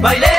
noche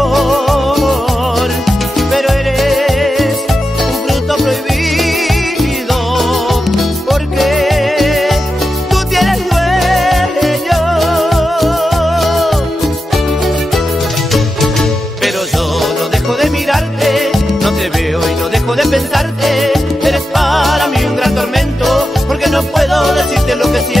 lo que siento.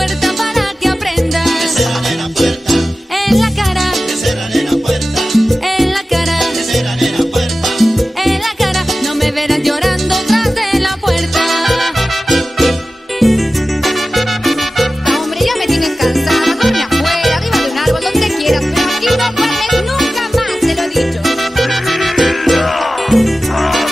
Puerta para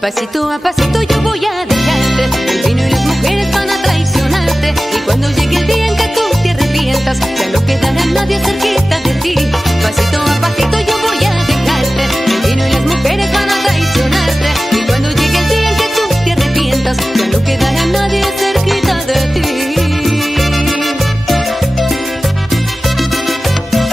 Pasito a pasito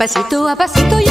Pasito a pasito yo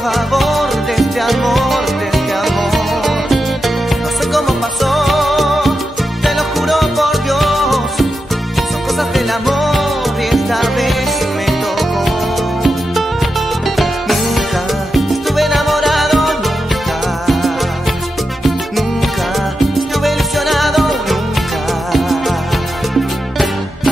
favor.